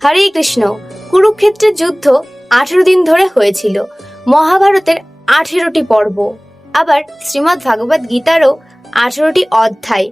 হরে কৃষ্ণ। কুরুক্ষেত্রের যুদ্ধ আঠেরো দিন ধরে হয়েছিল। মহাভারতের আঠেরোটি পর্ব। আবার শ্রীমদ্ ভাগবত গীতারও আঠেরোটি অধ্যায়।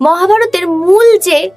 মহাভারতের মূল যে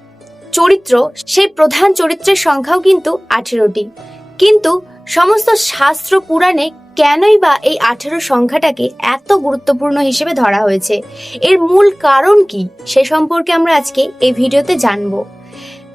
চরিত্র, সেই প্রধান চরিত্রের সংখ্যাও কিন্তু আঠেরোটি। কিন্তু সমস্ত শাস্ত্র পুরাণে কেনই বা এই আঠেরো সংখ্যাটাকে এত গুরুত্বপূর্ণ হিসেবে ধরা হয়েছে? এর মূল কারণ কি? সে সম্পর্কে আমরা আজকে এই ভিডিওতে জানব।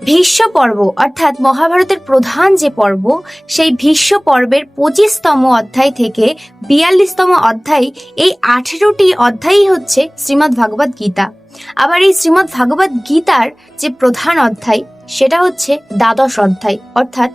ভীষ্ম পর্ব, অর্থাৎ মহাভারতের প্রধান যে পর্ব, সেই ভীষ্ম পর্বের পঁচিশতম অধ্যায় থেকে বিয়াল্লিশতম অধ্যায়, এই আঠেরোটি অধ্যায়ই হচ্ছে শ্রীমদ্ ভাগবত গীতা। আবার এই শ্রীমদ্ ভাগবত গীতার যে প্রধান অধ্যায়, সেটা হচ্ছে দ্বাদশ অধ্যায়, অর্থাৎ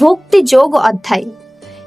ভক্তি যোগ অধ্যায়।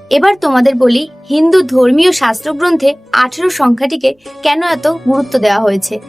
এবার তোমাদের বলি, হিন্দু ধর্মীয় শাস্ত্রগ্রন্থে আঠেরো সংখ্যাটিকে কেন এত গুরুত্ব দেওয়া হয়েছে?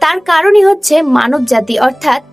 তার কারণই হচ্ছে মানব জাতি অর্থাৎ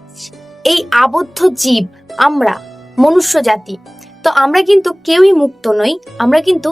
এই আবদ্ধ জীব আমরা মনুষ্য জাতি। তো আমরা কিন্তু কেউই মুক্ত নই আমরা কিন্তু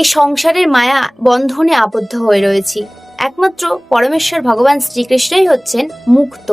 এই সংসারের মায়া বন্ধনে আবদ্ধ হয়ে রয়েছি। একমাত্র পরমেশ্বর ভগবান শ্রীকৃষ্ণই হচ্ছেন মুক্ত।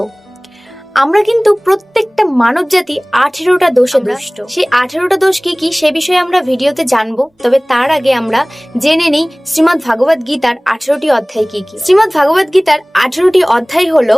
আমরা কিন্তু প্রত্যেকটা মানব জাতি আঠেরোটা দোষে দুষ্ট। সেই আঠেরোটা দোষ কি কি সে বিষয়ে আমরা ভিডিওতে জানব। তবে তার আগে আমরা জেনে নিই শ্রীমদ্ ভাগবত গীতার আঠেরোটি অধ্যায় কি কি। শ্রীমদ্ ভাগবত গীতার আঠেরোটি অধ্যায় হলো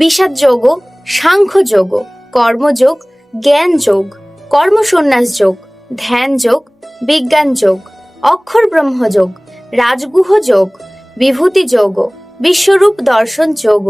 বিষাদ যোগ সাংখ্য যোগ কর্মযোগ জ্ঞান যোগ, কর্মসন্ন্যাস যোগ, ধ্যান যোগ, বিজ্ঞান যোগ, অক্ষর ব্রহ্ম যোগ, রাজগুহ যোগ, বিভূতি যোগ, বিশ্বরূপ দর্শন যোগ,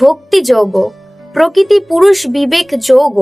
ভক্তি যোগ, প্রকৃতি পুরুষ বিবেক যোগ,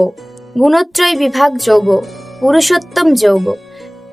গুণত্রয় বিভাগ যোগ, পুরুষোত্তম যোগ,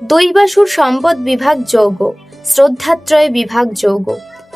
দৈবাসুর সম্পদ বিভাগ যোগ, শ্রদ্ধাত্রয় বিভাগ যোগ,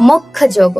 মোক্ষ যোগ।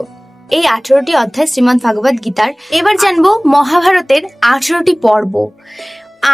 এই আঠেরোটি অধ্যায় শ্রীমদ্ ভাগবত গীতার। এবার জানব মহাভারতের আঠেরোটি পর্ব।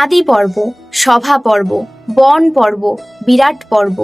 আদি পর্ব, সভা পর্ব, বন পর্ব, বিরাট পর্ব,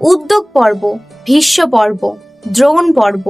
উদ্যোগ পর্ব, ভীষ্ম পর্ব, দ্রোণ পর্ব,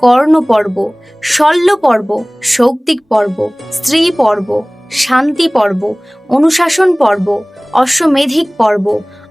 কর্ণ পর্ব, শল্য পর্ব সৌক্তিক পর্ব, স্ত্রী পর্ব, শান্তি পর্ব, অনুশাসন পর্ব, অশ্বমেধিক পর্ব,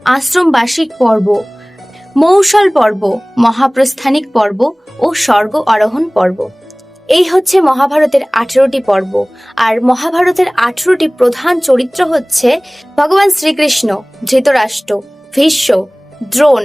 আশ্রমবাসিক পর্ব মৌসল পর্ব, মহাপ্রস্থানিক পর্ব ও স্বর্গ আরোহণ পর্ব। এই হচ্ছে মহাভারতের আঠেরোটি পর্ব। আর মহাভারতের আঠেরোটি প্রধান চরিত্র হচ্ছে ভগবান শ্রীকৃষ্ণ, ধৃতরাষ্ট্র, ভীষ্ম, দ্রোণ,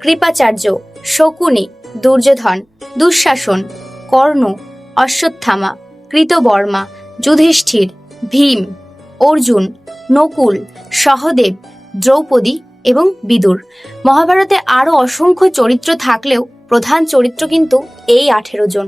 কৃপাচার্য, শকুনি, দুর্যোধন, দুঃশাসন, কর্ণ, অশ্বত্থামা, কৃতবর্মা, যুধিষ্ঠির, ভীম, অর্জুন, নকুল, সহদেব, দ্রৌপদী এবং বিদুর। মহাভারতে আরও অসংখ্য চরিত্র থাকলেও প্রধান চরিত্র কিন্তু এই আঠেরো জন।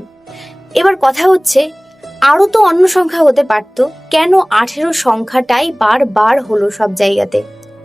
এবার কথা হচ্ছে, আরও তো অন্য সংখ্যা হতে পারত, কেন আঠেরো সংখ্যাটাই বারবার হলো সব জায়গাতে?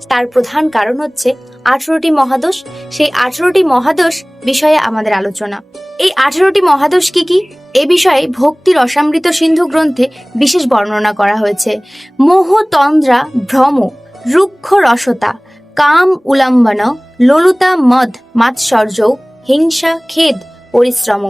তার প্রধান কারণ হচ্ছে আঠেরোটি মহাদোষ। সেই আঠেরোটি মহাদোষ বিষয়ে আমাদের আলোচনা। এই আঠেরোটি মহাদোষ কি কি? এ বিষয়ে ভক্তি রসামৃত সিন্ধু গ্রন্থে বিশেষ বর্ণনা করা হয়েছে। মোহ তন্দ্রা ভ্রম, রুক্ষ রসতা কাম উলম্বন, লোলুতা মদ, মাৎসর্য, হিংসা, খেদ, পরিশ্রম,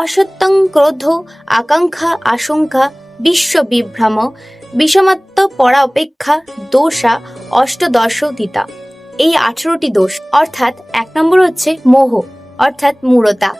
অসত্যং ক্রোধ, আকাঙ্ক্ষা, আশঙ্কা, বিশ্ব বিভ্রম, বিষমাত্ম পড়া অপেক্ষা, দোষা, অষ্টদশ দিতা। এই আঠেরোটি দোষ, অর্থাৎ এক নম্বর হচ্ছে মোহ, অর্থাৎ মূরতা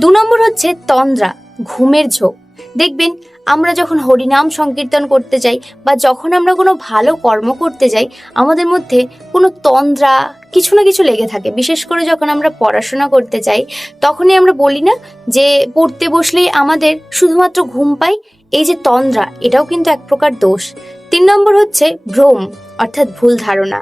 দু নম্বর হচ্ছে তন্দ্রা, ঘুমের ঝোঁক। দেখবেন, আমরা যখন হরিনাম সংকীর্তন করতে যাই বা যখন আমরা কোনো ভালো কর্ম করতে যাই, আমাদের মধ্যে কোনো তন্দ্রা কিছু না কিছু লেগে থাকে। বিশেষ করে যখন আমরা পড়াশোনা করতে যাই, তখনই আমরা বলি না যে পড়তে বসলেই আমাদের শুধুমাত্র ঘুম পাই এই যে তন্দ্রা, এটাও কিন্তু এক প্রকার দোষ। তিন নম্বর হচ্ছে ভ্রম, অর্থাৎ ভুল ধারণা।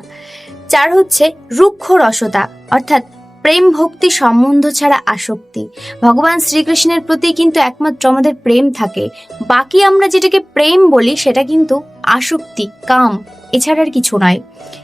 চার হচ্ছে রুক্ষ রসতা, অর্থাৎ প্রেম ভক্তি সম্বন্ধ ছাড়া আসক্তি। ভগবান শ্রীকৃষ্ণের প্রতি কিন্তু একমাত্র আমাদের প্রেম থাকে। বাকি আমরা যেটাকে প্রেম বলি, সেটা কিন্তু আসক্তি, কাম, এছাড়া আর কিছু নয়।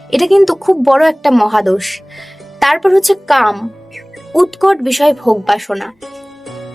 এটা কিন্তু খুব বড় একটা মহাদোষ। তারপর হচ্ছে কাম, উৎকট বিষয় ভোগ বাসনা।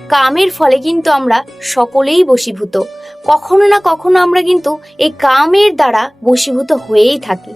কামের ফলে কিন্তু আমরা সকলেই বশীভূত। কখনো না কখনো আমরা কিন্তু এই কামের দ্বারা বশীভূত হয়েই থাকি।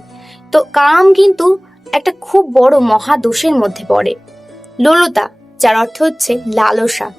তো কাম কিন্তু একটা খুব বড় মহাদোষের মধ্যে পড়ে। লোলতা, যার অর্থ হচ্ছে লালসা।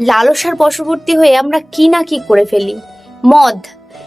লালসার বশবর্তী হয়ে আমরা কি না কি করে ফেলি? মদ।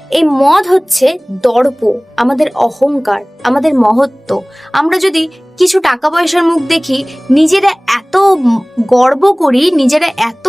এই মদ হচ্ছে দর্প, আমাদের অহংকার, আমাদের মহত্ব। আমরা যদি কিছু টাকা পয়সার মুখ দেখি, নিজেরা এত গর্ব করি, নিজেরা এত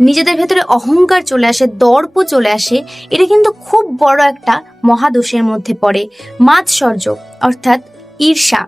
নিজেদের ভেতরে অহংকার চলে আসে, দর্প চলে আসে, এটা কিন্তু খুব বড় একটা মহাদোষের মধ্যে পড়ে। মাৎসর্য, অর্থাৎ ঈর্ষা।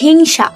হিংসা।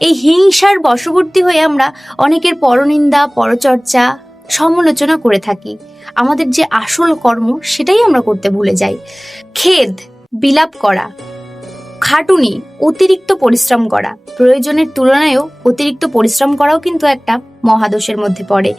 এই হিংসার বশবর্তী হয়ে আমরা অনেকের পরনিন্দা, পরচর্চা, সমালোচনা করে থাকি। আমাদের যে আসল কর্ম, সেটাই আমরা করতে ভুলে যাই। খেদ, বিলাপ করা, খাটুনি, অতিরিক্ত পরিশ্রম করা। প্রয়োজনের তুলনায়ও অতিরিক্ত পরিশ্রম করাও কিন্তু একটা মহাদোষের মধ্যে পড়ে।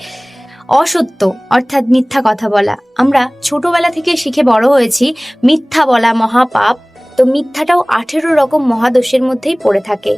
অসত্য, অর্থাৎ মিথ্যা কথা বলা। আমরা ছোটবেলা থেকে শিখে বড় হয়েছি, মিথ্যা বলা মহাপাপ। তো মিথ্যাটাও আঠেরো রকম মহাদোষের মধ্যেই পড়ে থাকে।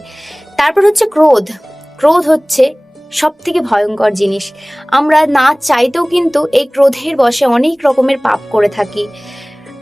তারপর হচ্ছে ক্রোধ। ক্রোধ হচ্ছে সব থেকে ভয়ঙ্কর জিনিস। আমরা না চাইতেও কিন্তু এই ক্রোধের বশে অনেক রকমের পাপ করে থাকি।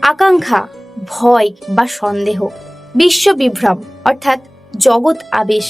আকাঙ্ক্ষা, ভয় বা সন্দেহ, বিশ্ব বিভ্রম, অর্থাৎ জগৎ আবেশ,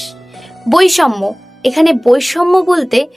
বৈষম্য। এখানে বৈষম্য বলতে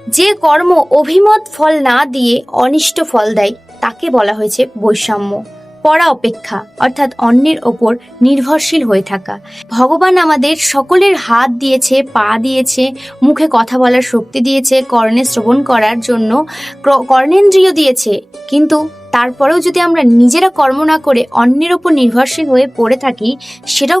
যে কর্ম অভিমত ফল না দিয়ে অনিষ্ট ফল দেয়, তাকে বলা হয়েছে বৈষম্য। পড়া অপেক্ষা, অর্থাৎ অন্যের ওপর নির্ভরশীল হয়ে থাকা। ভগবান আমাদের সকলের হাত দিয়েছে, পা দিয়েছে, মুখে কথা বলার শক্তি দিয়েছে, কর্ণে শ্রবণ করার জন্য ক্র- কর্ণেন্দ্রিয় দিয়েছে। কিন্তু তারপরেও যদি আমরা নিজেরা কর্ম না করে অন্যের ওপর নির্ভরশীল হয়ে পড়ে থাকি, সেটাও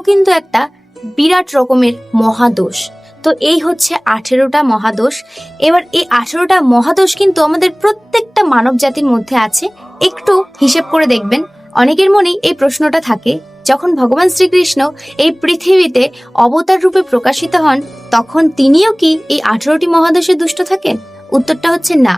কিন্তু একটা বিরাট রকমের মহাদোষ। তো এই হচ্ছে আঠেরোটা মহাদোষ। এবার এই আঠেরোটা মহাদোষ কিন্তু আমাদের প্রত্যেকটা মানব জাতির মধ্যে আছে। একটু হিসেব করে দেখবেন। অনেকের মনেই এই প্রশ্নটা থাকে, যখন ভগবান শ্রীকৃষ্ণ এই পৃথিবীতে অবতার রূপে প্রকাশিত হন, তখন তিনিও কি এই আঠেরোটি মহাদেশে দুষ্ট থাকেন? উত্তরটা হচ্ছে না।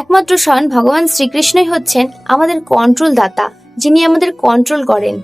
একমাত্র স্বয়ং ভগবান শ্রীকৃষ্ণই হচ্ছেন আমাদের কন্ট্রোল দাতা যিনি আমাদের কন্ট্রোল করেন।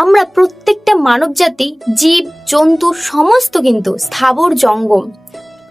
আমরা প্রত্যেকটা মানব জাতি জীব, জন্তু, সমস্ত কিন্তু স্থাবর জঙ্গম।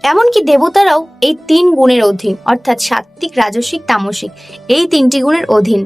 এমনকি দেবতারাও এই তিন গুণের অধীন, অর্থাৎ সাত্ত্বিক, রাজসিক, তামসিক, এই তিনটি গুণের অধীন।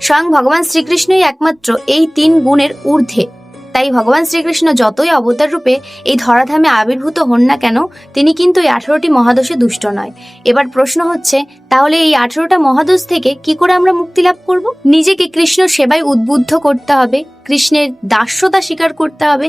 স্বয়ং ভগবান শ্রীকৃষ্ণই একমাত্র এই তিন গুণের ঊর্ধ্বে। তাই ভগবান শ্রীকৃষ্ণ যতই অবতার রূপে এই ধরাধামে আবির্ভূত হন না কেন, তিনি কিন্তু এই আঠারোটি মহাদোষে দুষ্ট নয়। এবার প্রশ্ন হচ্ছে, তাহলে এই আঠারোটা মহাদোষ থেকে কি করে আমরা মুক্তি লাভ করব? নিজেকে কৃষ্ণ সেবায় উদ্বুদ্ধ করতে হবে, কৃষ্ণের দাস্যতা স্বীকার করতে হবে,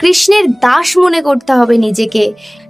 কৃষ্ণের দাস মনে করতে হবে নিজেকে।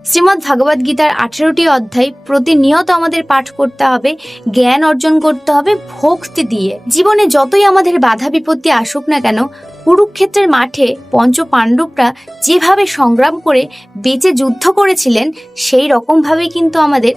শ্রীমদ্ ভাগবত গীতার আঠেরোটি অধ্যায় প্রতিনিয়ত আমাদের পাঠ করতে হবে, জ্ঞান অর্জন করতে হবে, ভক্তি দিয়ে। জীবনে যতই আমাদের বাধা বিপত্তি আসুক না কেন কুরুক্ষেত্রের মাঠে পঞ্চ পাণ্ডবরা যেভাবে সংগ্রাম করে বেঁচে যুদ্ধ করেছিলেন, সেই রকমভাবেই কিন্তু আমাদের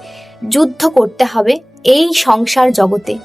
যুদ্ধ করতে হবে এই সংসার জগতে।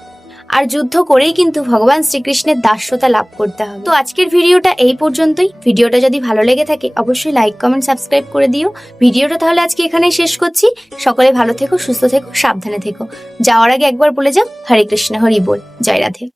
আর যুদ্ধ করেই কিন্তু ভগবান শ্রীকৃষ্ণের দাস্যতা লাভ করতে হবে। তো আজকের ভিডিওটা এই পর্যন্তই। ভিডিওটা যদি ভালো লেগে থাকে, অবশ্যই লাইক কমেন্ট সাবস্ক্রাইব করে দিও। ভিডিওটা তাহলে আজকে এখানেই শেষ করছি। সকলে ভালো থেকো, সুস্থ থেকো, সাবধানে থেকো। যাওয়ার আগে একবার বলে যাও, হরে কৃষ্ণ, হরি বল। জয় রাধে।